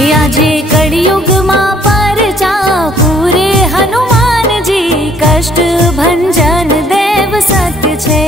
એ આજે કળિયુગમાં પરચા પૂરે હનુમાનજી કષ્ટ ભંજન દેવ સત્ય છે.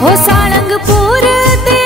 હો સાળંગપુર તે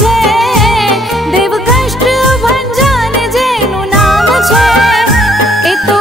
છે. દેવ કષ્ટ ભંજન જેનું નામ છે. એ તો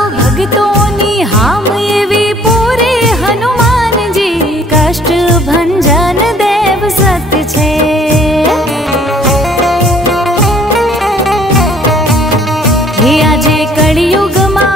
युगमा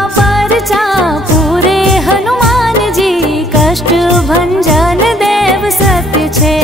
हनुमान् जी कष्ट भञ्जन देव सत्य छे।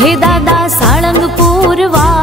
हे दादा ददा सारङ्गपूर्वा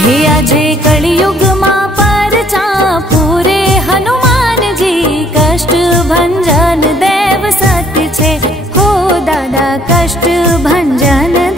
હે આજે કળિયુગમાં પરચા પૂરે હનુમાનજી કષ્ટ ભંજન દેવ સત્ય છે હો દાદા કષ્ટ ભંજન